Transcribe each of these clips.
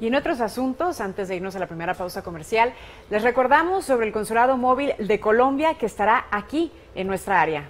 Y en otros asuntos, antes de irnos a la primera pausa comercial, les recordamos sobre el Consulado Móvil de Colombia que estará aquí en nuestra área.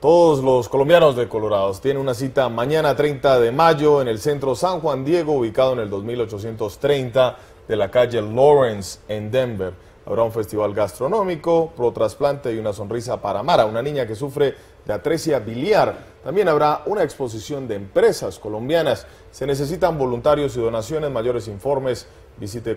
Todos los colombianos de Colorado tienen una cita mañana 30 de mayo en el centro San Juan Diego, ubicado en el 2830 de la calle Lawrence en Denver. Habrá un festival gastronómico, pro trasplante y una sonrisa para Mara, una niña que sufre de atresia biliar. También habrá una exposición de empresas colombianas. Se necesitan voluntarios y donaciones. Mayores informes visite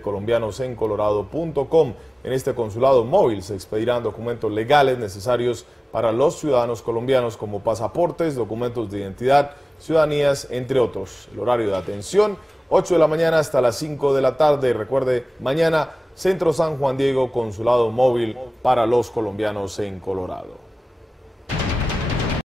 colombianosencolorado.com. En este consulado móvil se expedirán documentos legales necesarios para los ciudadanos colombianos como pasaportes, documentos de identidad, ciudadanías, entre otros. El horario de atención, 8 de la mañana hasta las 5 de la tarde. Recuerde, mañana Centro San Juan Diego, consulado móvil para los colombianos en Colorado.